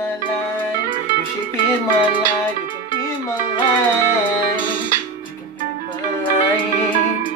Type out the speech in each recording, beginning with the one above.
my. You're shaping my life. You can be my life. You can be my life.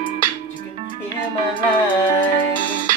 You can be my life.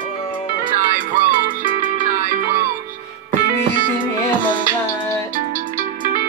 Oh. Ty Rose, Ty Baby, you can be my life.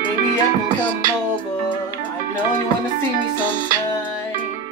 Maybe I can come over. I know you wanna see me sometime.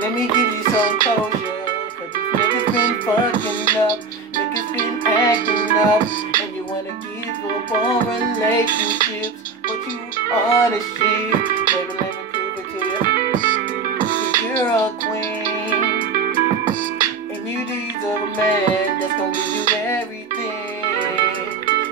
Let me give you some closure. Cause these niggas been fucking up. Niggas been acting up. Up on relationships. But you are the shit. Baby, let me prove it to you. You're a queen. And you deserve a man that's gonna give you everything.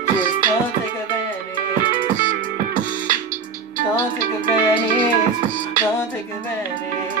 Just don't take advantage. Don't take advantage. Don't take advantage.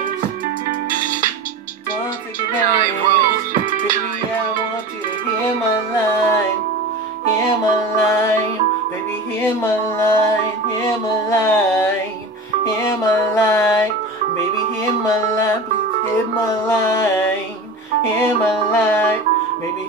Hear my line. Hear my line. Hear my line. Baby, hear my line. Please line. Hear my line. Baby,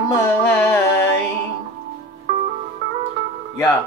my line. Yeah.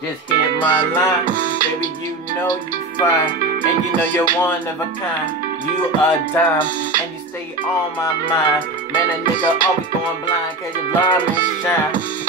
Just hit my line, baby. You know you fine, and you know you're one of a kind. You a dime, and you stay on my mind. Man, a nigga always going blind, cause your diamond shine.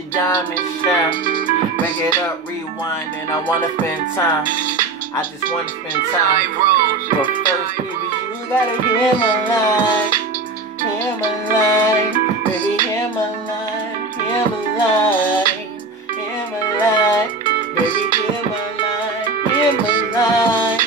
Your diamond shine. Back it up, rewind, and I wanna spend time. I just wanna spend time. But first, baby, you gotta hear my line. Hear my line, baby, hear my line, hear my line, hear my line, baby, hear my line, hear my line,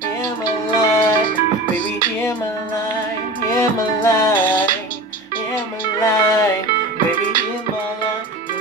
hear my line, baby, hear my line, hear my line,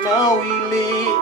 know we lit,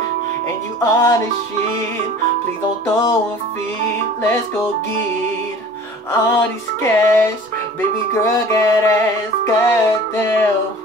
and you the shit. Please don't throw a fit. Let's go get all these cash. Baby girl got ass, goddamn,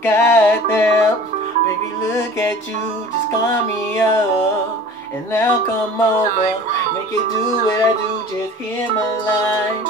goddamn. Baby, look at you, just call me up. And now come over, make it do what I do, just hear my line,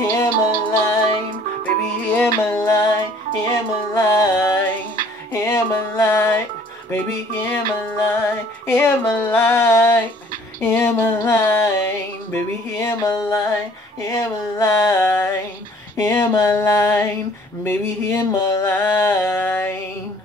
hear my line. Baby, hear my line, hear my line, hear my line. Baby, hear my line, hear my line. Hear my line, baby, hear my line, hear my line, hear my line, baby, hear my line.